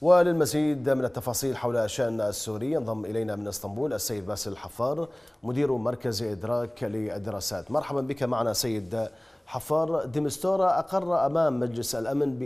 وللمزيد من التفاصيل حول الشأن السوري ينضم إلينا من إسطنبول السيد باسل الحفار مدير مركز إدراك للدراسات. مرحبا بك معنا سيد حفار. ديمستورا أقر أمام مجلس الأمن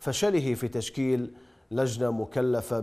بفشله في تشكيل لجنة مكلفة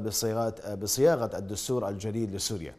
بصياغة الدستور الجديد لسوريا.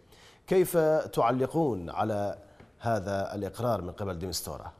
كيف تعلقون على هذا الإقرار من قبل ديمستورا؟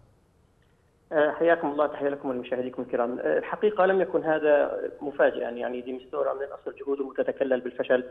آه، حياكم الله تحية لكم ولمشاهديكم الكرام. آه، الحقيقة لم يكن هذا مفاجئا. يعني ديمستورا من الأصل جهوده تتكلل بالفشل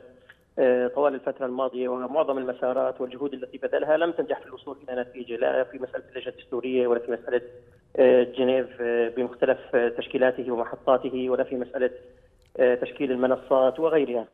آه، طوال الفترة الماضية ومعظم المسارات والجهود التي بذلها لم تنجح في الوصول إلى نتيجة لا في مسألة اللجنة الدستورية ولا في مسألة جنيف بمختلف تشكيلاته ومحطاته ولا في مسألة تشكيل المنصات وغيرها.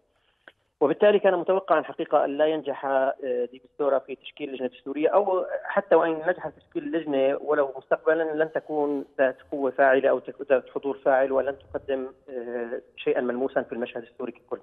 وبالتالي كان متوقعا حقيقة أن لا ينجح آه، ديمستورا في تشكيل لجنه دستوريه أو حتى وإن نجح في تشكيل اللجنة ولو مستقبلا لن تكون ذات قوة فاعلة أو ذات حضور فاعل ولن تقدم آه، شيئا ملموسا في المشهد السوري ككل.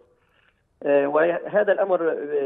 آه، وهذا الأمر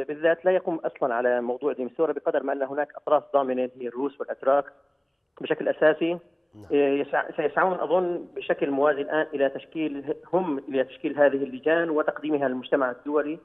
بالذات لا يقوم أصلا على موضوع ديمستورا بقدر ما أن هناك أطراف ضامنة هي الروس والاتراك بشكل أساسي نعم. سيسعون أظن بشكل موازي الآن إلى تشكيل هم إلى تشكيل هذه اللجان وتقديمها للمجتمع الدولي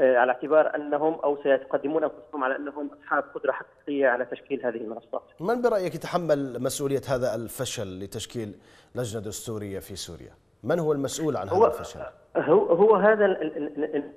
على اعتبار أنهم أو سيقدمون أنفسهم على أنهم أصحاب قدرة حقيقية على تشكيل هذه المنصات. من برأيك يتحمل مسؤولية هذا الفشل لتشكيل لجنة دستورية في سوريا؟ من هو المسؤول عن هذا الفشل؟ هو هو هذا ال ال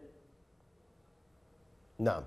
نعم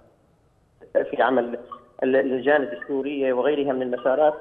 في عمل اللجان الدستورية وغيرها من المسارات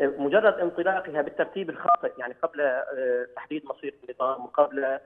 مجرد انطلاقها بالترتيب الخاطئ يعني قبل آه، تحديد مصير النظام وقبل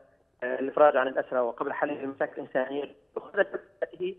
الإفراج عن الاسرى وقبل حل المشاكل الإنسانية هذه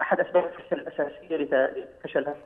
أحد أسباب الفشل الأساسية لفشلها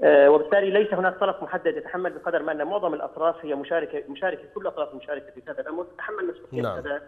آه، وبالتالي ليس هناك طرف محدد يتحمل بقدر ما أن معظم الأطراف هي مشاركه مشاركة كل الاطراف المشاركه في هذا الأمر تتحمل مسؤوليه نعم. هذا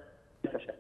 الفشل.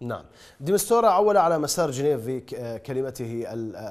نعم. ديمستورا عول على مسار جنيف في كلمته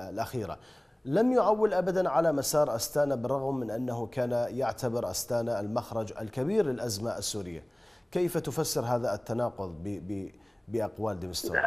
الأخيرة. لم يعول ابدا على مسار أستانا بالرغم من أنه كان يعتبر أستانا المخرج الكبير للأزمة السورية. كيف تفسر هذا التناقض بأقوال ديمستورا؟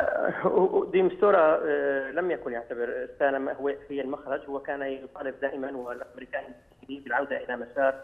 ديمستورا آه، لم يكن يعتبر استانا هو هي المخرج. هو كان يطالب دائما والأمريكان بالعودة إلى مسار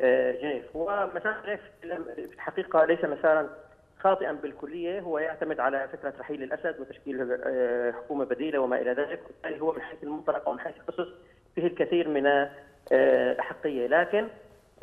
آه، جنيف ومسار جنيف في الحقيقة ليس مسارا خاطئا بالكلية. هو يعتمد على فكرة رحيل الأسد وتشكيل آه، حكومة بديلة وما إلى ذلك. وبالتالي هو من حيث المنطلق ومن حيث الأسس فيه الكثير من الاحقيه لكن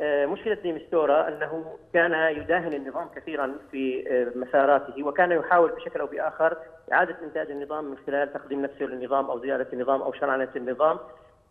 مشكلة ديمستورا أنه كان يداهن النظام كثيرا في آه، مساراته وكان يحاول بشكل أو بآخر إعادة إنتاج النظام من خلال تقديم نفسه للنظام أو زيادة النظام أو شرعنه النظام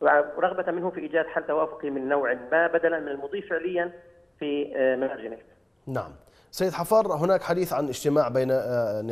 ورغبة منه في إيجاد حل توافقي من نوع ما بدلا من المضي فعليا في آه، منهج جنيف. نعم. سيد حفار هناك حديث عن اجتماع بين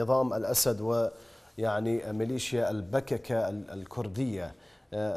نظام الأسد ويعني ميليشيا البككة الكردية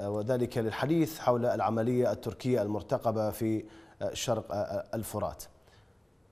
وذلك للحديث حول العملية التركية المرتقبة في شرق الفرات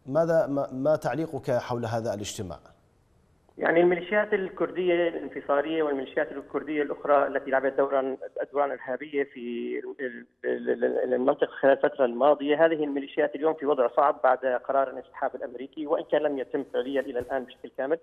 ماذا ما تعليقك حول هذا الاجتماع؟ يعني الميليشيات الكردية الانفصاليه والميليشيات الكردية الأخرى التي لعبت دورا ادوارا إرهابية في المنطقة خلال الفترة الماضية، هذه الميليشيات اليوم في وضع صعب بعد قرار الانسحاب الأمريكي وإن كان لم يتم فعليا إلى الآن بشكل كامل،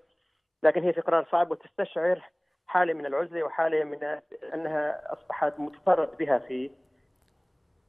لكن هي في قرار صعب وتستشعر حالة من العزلة وحالة من أنها أصبحت متفرد بها في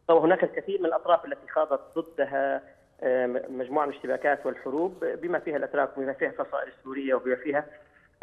وهناك الكثير من الأطراف التي خاضت ضدها مجموعة من الاشتباكات والحروب بما فيها الأتراك وبما فيها الفصائل السورية وبما فيها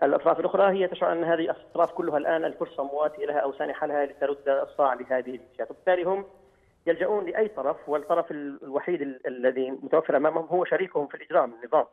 الأطراف الأخرى هي تشعر أن هذه الأطراف كلها الآن الفرصة مواتيه لها أو سانحة لها لترد الصاع لهذه الميليشيات وبالتالي هم يلجؤون لأي طرف والطرف الوحيد الذي متوفر أمامهم هو شريكهم في الإجرام النظام.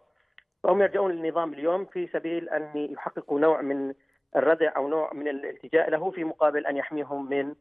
فهم يلجؤون للنظام اليوم في سبيل ان يحققوا نوع من الردع أو نوع من الالتجاء له في مقابل أن يحميهم من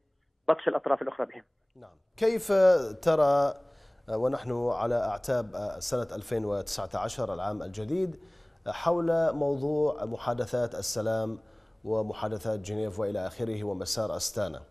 بطش الأطراف الأخرى بهم. نعم. كيف ترى ونحن على أعتاب سنة 2019 العام الجديد حول موضوع محادثات السلام ومحادثات جنيف وإلى آخره ومسار أستانا.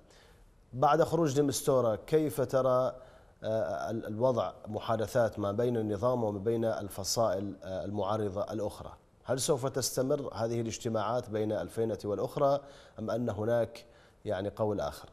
بعد خروج ديمستورا كيف ترى الوضع محادثات ما بين النظام وما بين الفصائل المعارضة الأخرى؟ هل سوف تستمر هذه الاجتماعات بين الفينة والأخرى أم أن هناك يعني قول آخر؟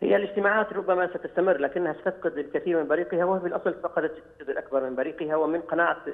هي الاجتماعات ربما ستستمر لكنها ستفقد الكثير من بريقها وهي في الأصل فقدت الجزء الأكبر من بريقها ومن قناعة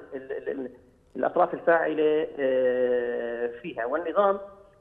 الأطراف الفاعلة آه، فيها والنظام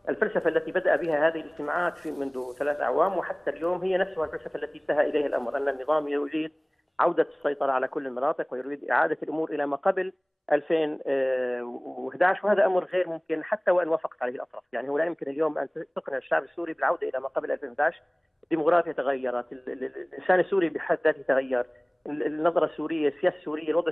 الفلسفة التي بدأ بها هذه الاجتماعات في منذ ثلاث أعوام وحتى اليوم هي نفسها الفلسفة التي انتهى إليها الأمر أن النظام يريد عودة السيطرة على كل المناطق ويريد إعادة الأمور إلى ما قبل 2011 وهذا أمر غير ممكن حتى وإن وافقت عليه الأطراف، يعني هو لا يمكن اليوم أن تقنع الشعب السوري بالعودة إلى ما قبل 2011 الديموغرافيا تغيرت، الإنسان السوري بحد ذاته تغير، النظرة السورية، السياسة السورية، الوضع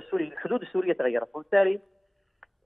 السوري، الحدود السورية تغيرت، وبالتالي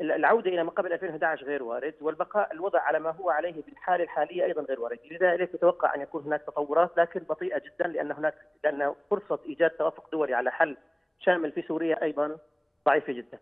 العودة إلى ما قبل 2011 غير وارد والبقاء الوضع على ما هو عليه بالحالة الحالية أيضا غير وارد، لذلك يتوقع أن يكون هناك تطورات لكن بطيئة جدا لأن هناك لأن فرصة إيجاد توافق دولي على حل شامل في سوريا أيضا ضعيفة جدا.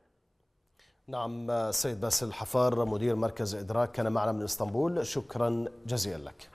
نعم سيد باسل الحفار مدير مركز إدراك كان معنا من إسطنبول شكرا جزيلا لك.